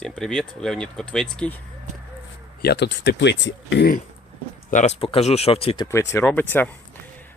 Всім привіт, Леонід Котвицький. Я тут в теплиці. Зараз покажу, що в цій теплиці робиться.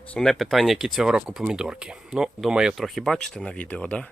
Основне питання, які цього року помідорки. Ну, думаю, трохи бачите на відео, да?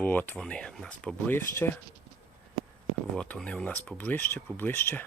От вони у нас поближче. От вони у нас поближче, поближче.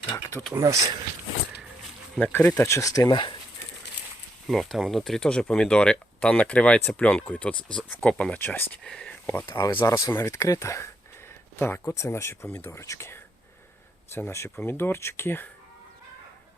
Так, тут у нас накрита частина. Ну, там внутрі теж помідори, там накривається пленкою, тут вкопана часть. От, але зараз вона відкрита. Так, оце наші помідорочки. Це наші помідорчики.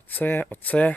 Оце, оце.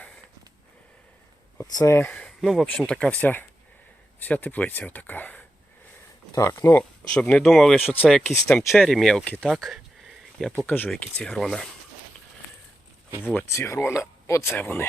Оце. Ну, в общем, така вся, вся теплиця отака. Так, ну, щоб не думали, що це якісь там чері мелкі, так? Я покажу, які ці грона. От ці грона. Оце вони.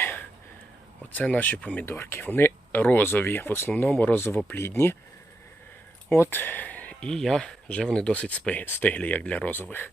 Оце наші помідорки. Вони розові, в основному розовоплідні. От. І я вже вони досить стиглі, як для розових.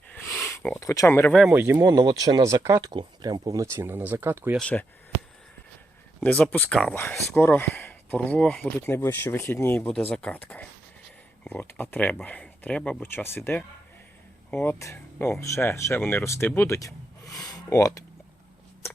От. Хоча ми рвемо, їмо, але от ще на закатку, прям повноцінно на закатку я ще не запускав. Скоро порву, будуть найближчі вихідні і буде закатка. От. А треба. Треба, бо час іде. От. Ну, ще, ще вони рости будуть. От.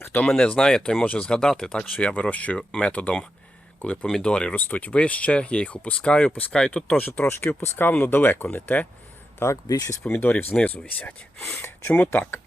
Хто мене знає, той може згадати, так що я вирощую методом, коли помідори ростуть вище, я їх опускаю, опускаю. Тут теж трошки опускав, але далеко не те. Так, більшість помідорів знизу висять. Чому так?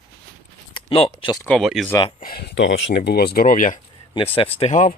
Ну, частково із-за того, що не було здоров'я, не все встигав.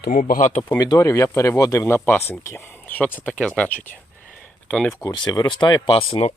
Тому багато помідорів я переводив на пасинки. Що це таке значить? Хто не в курсі, виростає пасинок,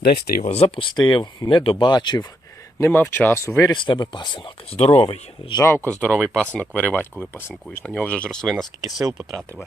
десь ти його запустив, не добачив, не мав часу, виріс з тебе пасинок. Здоровий. Жалко здоровий пасинок виривати, коли пасинкуєш. На нього вже ж рослина скільки сил потратила.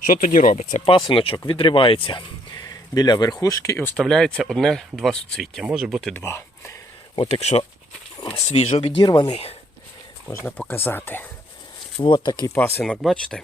Що тоді робиться? Пасиночок відривається біля верхушки і оставляється одне-два суцвіття, може бути два. От якщо свіжо відірваний, можна показати. От такий пасинок, бачите?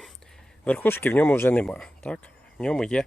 Верхушки в ньому вже нема. Так? В ньому є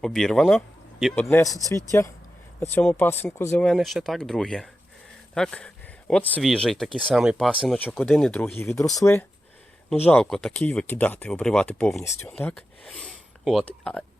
обірвано і одне соцвіття на цьому пасинку зелене ще так, друге. Так? От свіжий такий самий пасиночок, один і другий відросли. Ну, жалко такий викидати, обривати повністю. Так? От.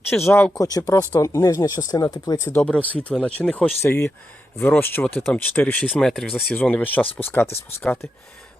Чи жалко, чи просто нижня частина теплиці добре освітлена, чи не хочеться її вирощувати там 4-6 метрів за сезон і весь час спускати, спускати.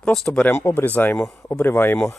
Просто беремо, обрізаємо, обриваємо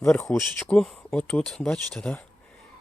верхушечку. Отут, бачите, да?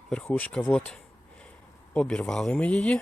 верхушка. От. Обірвали ми її.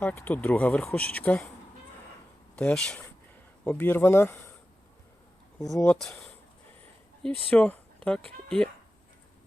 Так, тут друга верхушечка. Теж обірвана. Вот. І все. Так. І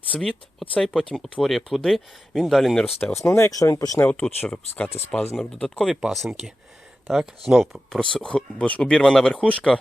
цвіт оцей потім утворює плоди, він далі не росте. Основне, якщо він почне отут ще випускати з пазинок, додаткові пасинки. Так, знов бо ж обірвана верхушка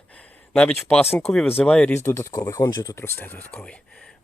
навіть в пасинкові визиває ріст додаткових. Он же тут росте додатковий.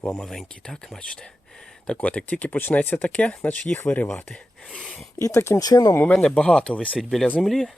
Во маленький, так, бачите? Так от, як тільки почнеться таке, значить їх виривати. І таким чином у мене багато висить біля землі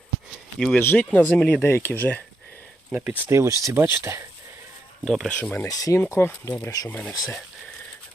і лежить на землі, деякі вже на підстилочці, бачите? Добре, що в мене сінко, добре, що в мене все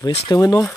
вистелено.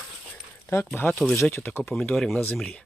Так, багато лежить отако помідорів на землі.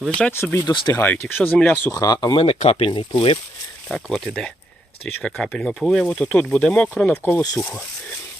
Лежать собі і достигають. Якщо земля суха, а в мене капельний полив, так, от іде стрічка капельного поливу, то тут буде мокро, навколо сухо.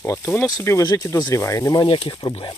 От, то воно собі лежить і дозріває, немає ніяких проблем.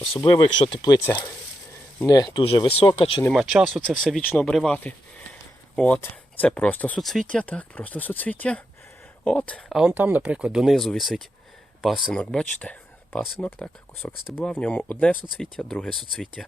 Особливо, якщо теплиця не дуже висока, чи нема часу це все вічно обривати. От, це просто суцвіття, так, просто суцвіття. От, а он там, наприклад, донизу висить пасинок, бачите? Пасинок, так, кусок стебла, в ньому одне суцвіття, друге суцвіття.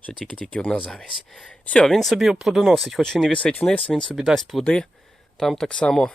Що тільки-тільки одна завість. Все, він собі плодоносить, хоч і не висить вниз, він собі дасть плоди. Там так само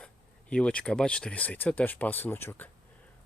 гілочка, бачите, висить. Це теж пасиночок.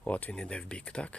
От він іде в бік, так?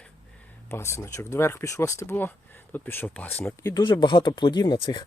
Пасиночок. Дверх пішло стебло, тут пішов пасинок. І дуже багато плодів на цих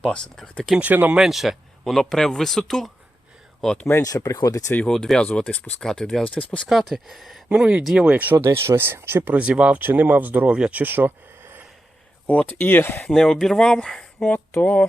пасинках. Таким чином менше воно пре в висоту. От, менше приходиться його одв'язувати, спускати, одв'язувати, спускати. Друге діло, якщо десь щось чи прозівав, чи не мав здоров'я, чи що. От, і не обірвав, от, то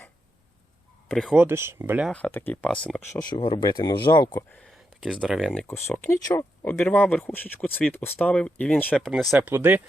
приходиш, бляха, такий пасинок. Що ж його робити? Ну жалко, такий здоровенний кусок. Нічого, обірвав верхушечку, цвіт оставив, і він ще принесе плоди.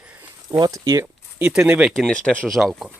От, і, і ти не викинеш те, що жалко.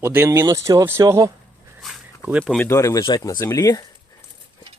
Один мінус цього всього, коли помідори лежать на землі.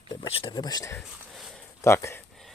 Вибачте, вибачте. Так.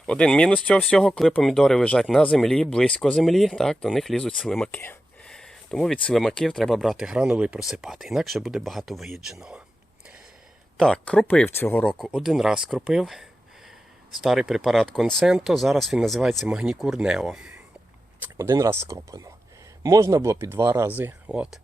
Один мінус цього всього, коли помідори лежать на землі, близько землі, так, до них лізуть слимаки. Тому від слимаків треба брати гранулу і просипати, інакше буде багато виїдженого. Так, кропив цього року. Один раз кропив. Старий препарат Консенто. Зараз він називається Магнікур Нео. Один раз скроплено. Можна було під два рази. От.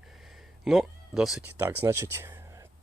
Ну, досить і так. Значить,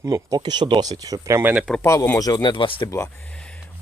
ну, поки що досить. Щоб прямо мене пропало, може одне-два стебла.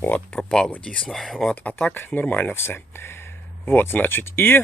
От, пропало дійсно. От, а так нормально все. От, значить, і.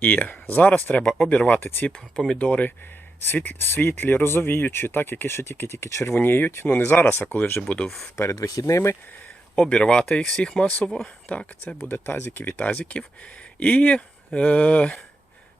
І зараз треба обірвати ці помідори. Світлі, світлі, розовіючі, так, які ще тільки-тільки червоніють. Ну, не зараз, а коли вже буду перед вихідними. Обірвати їх всіх масово. Так, це буде тазиків і тазиків. І е,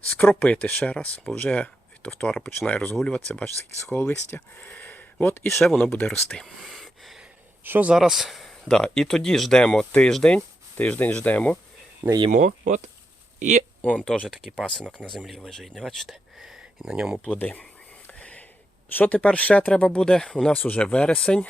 скропити ще раз, бо вже фітофтора починає розгулюватися, бачиш, скільки сухого листя. От, і ще воно буде рости. Що зараз? Да, і тоді ждемо тиждень. Тиждень ждемо, не їмо. От. І он теж такий пасинок на землі лежить, бачите? І на ньому плоди. Що тепер ще треба буде? У нас уже вересень.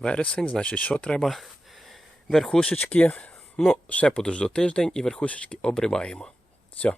Вересень, значить, що треба? Верхушечки. Ну, ще подожду тиждень і верхушечки обриваємо. Все.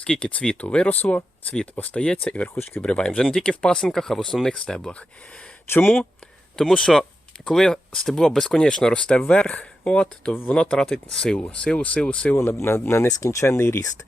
Скільки цвіту виросло, цвіт остається і верхушки обриваємо. Вже не тільки в пасинках, а в основних стеблах. Чому? Тому що коли стебло безконечно росте вверх, от, то воно тратить силу, силу, силу, силу на, на, на нескінченний ріст.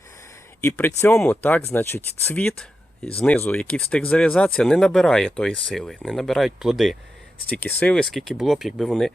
І при цьому, так, значить, цвіт знизу, який встиг зав'язатися, не набирає тої сили, не набирають плоди стільки сили, скільки було б, якби вони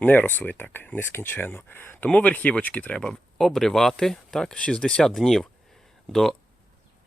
не росли так нескінченно. Тому верхівочки треба обривати, так, 60 днів до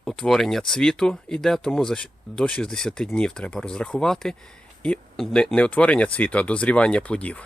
утворення цвіту йде, тому до 60 днів треба розрахувати. І не, утворення цвіту, а дозрівання плодів.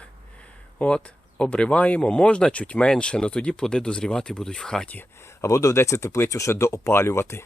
От, обриваємо, можна чуть менше, але тоді плоди дозрівати будуть в хаті. Або доведеться теплицю ще доопалювати.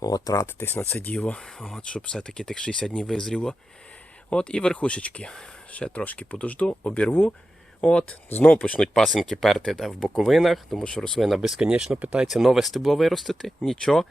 От, тратитись на це діло, от, щоб все-таки тих 60 днів визріло. От, і верхушечки. Ще трошки подожду, обірву. От, знову почнуть пасинки перти да, в боковинах, тому що рослина безконечно питається нове стебло виростити. Нічого.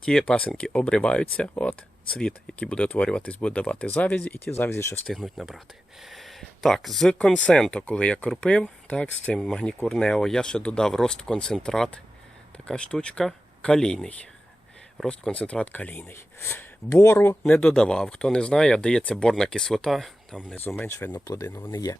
Ті пасинки обриваються. От, цвіт, який буде утворюватись, буде давати завязі, і ті завязі ще встигнуть набрати. Так, з консенто, коли я кропив, так, з цим магнікурнео, я ще додав рост концентрат. Така штучка. Калійний. Рост концентрат калійний. Бору не додавав. Хто не знає, дається борна кислота. Там внизу менш видно плоди, вони є.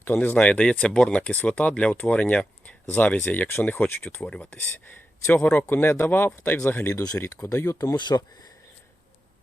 Хто не знає, дається борна кислота для утворення завязі, якщо не хочуть утворюватись. Цього року не давав, та й взагалі дуже рідко даю, тому що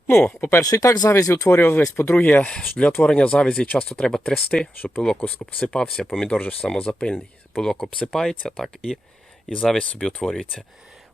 Ну, по-перше, і так завязі утворювались. По-друге, для утворення завязі часто треба трясти, щоб пилок обсипався. Помідор же ж самозапильний. Пилок обсипається, так, і, і завязь собі утворюється.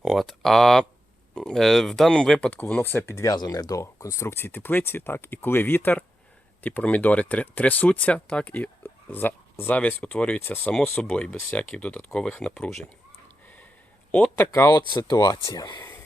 От. А в даному випадку воно все підв'язане до конструкції теплиці, так, і коли вітер, ті помідори трясуться, так, і за- завязь утворюється само собою, без всяких додаткових напружень. От така от ситуація.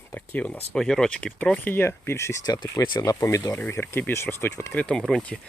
Такі у нас огірочків трохи є. Більшість ця теплиця на помідори. Огірки більш ростуть в відкритому ґрунті.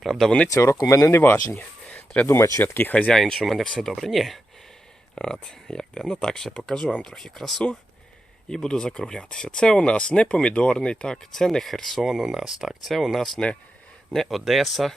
Правда, вони цього року в мене не важні. Треба думати, що я такий хазяїн, що в мене все добре. Ні. От, як де. Ну так, ще покажу вам трохи красу і буду закруглятися. Це у нас не помідорний, так, це не Херсон у нас, так, це у нас не, не Одеса.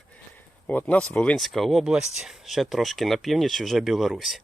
От, у нас Волинська область, ще трошки на північ, вже Білорусь.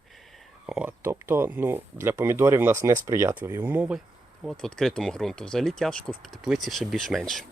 От, тобто, ну, для помідорів у нас несприятливі умови. От, в відкритому ґрунту взагалі тяжко, в теплиці ще більш-менш.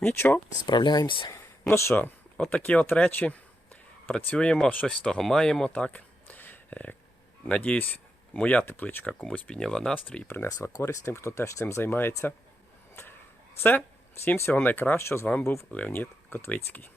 Нічого, справляємося. Ну що, от от речі. Працюємо, щось з того маємо, так. Е, Надіюсь, моя тепличка комусь підняла настрій і принесла користь тим, хто теж цим займається. Все, всім всього найкращого. З вами був Леонід Котвицький.